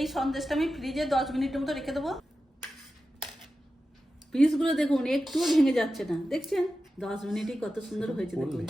এই সন্দেশটা আমি ফ্রিজে দশ মিনিটের মতো রেখে দেবো। পিসগুলো দেখুন একটুও ভেঙে যাচ্ছে না। দেখছেন? দশ মিনিটই কত সুন্দর হয়েছে দেখুন।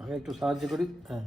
আমি একটু সাহায্য করি? হ্যাঁ।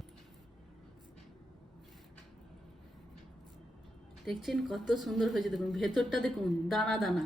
দেখছেন কত সুন্দর হয়েছে দেখুন। ভেতরটা দেখুন দানা দানা।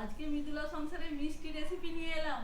আজকে মৃদুলা সংসারে মিষ্টি রেসিপি নিয়ে এলাম।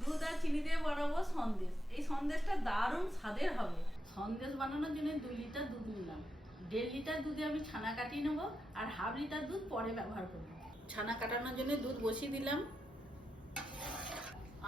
দুধ আর চিনি দিয়ে বানাবো সন্দেশ। এই সন্দেশটা দারুণ স্বাদের হবে। সন্দেশ বানানোর জন্য দুই লিটার দুধ নিলাম। দেড় লিটার দুধে আমি ছানা কাটিয়ে নেব আর হাফ লিটার দুধ পরে ব্যবহার করব। ছানা কাটানোর জন্য দুধ বসিয়ে দিলাম।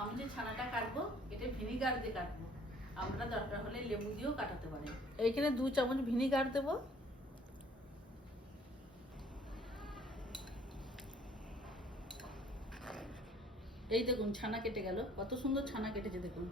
আমি যে ছানাটা কাটবো এটা ভিনিগার দিয়ে কাটবো। আমরা দরকার হলে লেবু দিয়েও কাটাতে পারি এইখানে দু চামচ ভিনিগার দেবো। এই দেখুন ছানা কেটে গেল। কত সুন্দর ছানা কেটেছে দেখুন।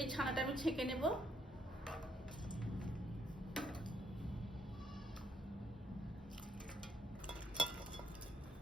এই ছানাটা আমি ছেঁকে নেব।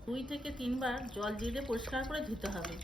দুই থেকে তিনবার জল দিয়ে পরিষ্কার করে ধুতে হবে।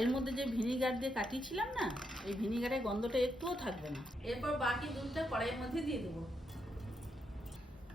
এর মধ্যে যে ভিনিগার দিয়ে কাটিয়েছিলাম না এই ভিনিগারের গন্ধটা একটুও থাকবে না। এরপর বাকি দুধটা কড়াইয়ের মধ্যে দিয়ে দেবো।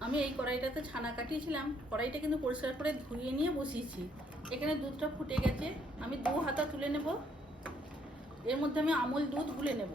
আমি এই কড়াইটাতে ছানা কাটিয়েছিলাম কড়াইটা কিন্তু পরিষ্কার করে ধুয়ে নিয়ে বসিয়েছি। এখানে দুধটা ফুটে গেছে আমি দু হাতা তুলে নেব। এর মধ্যে আমি আমুল দুধ গুলে নেব।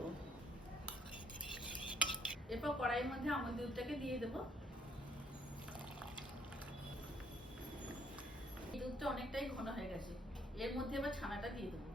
এরপর কড়াইয়ের মধ্যে আমুল দুধটাকে দিয়ে দেব। দুধটা অনেকটাই ঘন হয়ে গেছে। এর মধ্যে এবার ছানাটা দিয়ে দেবো।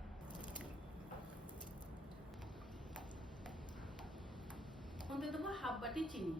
মধ্যে দেবো হাফ বাটি চিনি।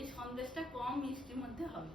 এই সন্দেশটা কম মিষ্টির মধ্যে হবে।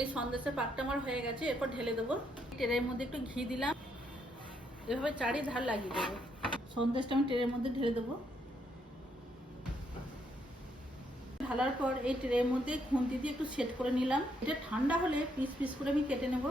এই সন্দেশের পাকটা আমার হয়ে গেছে, এরপর ঢেলে দেবো। ট্রের মধ্যে একটু ঘি দিলাম। এভাবে চারি ধার লাগিয়ে দেবো। সন্দেশটা আমি ট্রের মধ্যে ঢেলে দেবো। ঢালার পর এই ট্রের মধ্যে খুন্তি দিয়ে একটু সেট করে নিলাম। এটা ঠান্ডা হলে পিস পিস করে আমি কেটে নেব।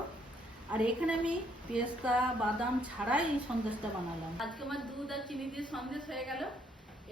আর এখানে আমি পেস্তা বাদাম ছাড়াই এই সন্দেশটা বানালাম। আজকে আমার দুধ আর চিনি দিয়ে সন্দেশ হয়ে গেল।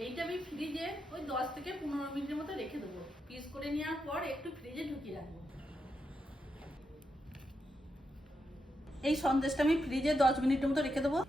এইটা আমি ফ্রিজে ওই দশ থেকে পনেরো মিনিটের মতো রেখে দেবো। পিস করে নেওয়ার পর একটু ফ্রিজে ঢুকিয়ে রাখব। এই সন্দেশটা আমি ফ্রিজে দশ মিনিটের মতো রেখে দেবো।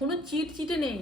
কোনো চিট চিটে নেই।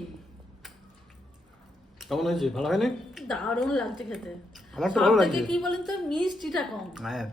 কেমন হয়েছে? ভালো হয়নি? দারুণ লাগছে খেতে। আমার তো ভালো লাগছে। কি বলেন তো মিষ্টিটা কম। হ্যাঁ।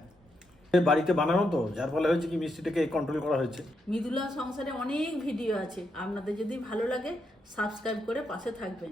বাড়িতে বানানো তো যার ফলে হয়েছে কি মিষ্টিটাকে কন্ট্রোল করা হয়েছে। মৃদুলা সংসারে অনেক ভিডিও আছে। আপনাদের যদি ভালো লাগে সাবস্ক্রাইব করে পাশে থাকবেন।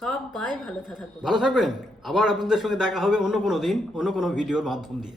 সবাই ভালো থাকুন। ভালো থাকবেন। আবার আপনাদের সঙ্গে দেখা হবে অন্য কোনো দিন অন্য কোনো ভিডিওর মাধ্যম দিয়ে।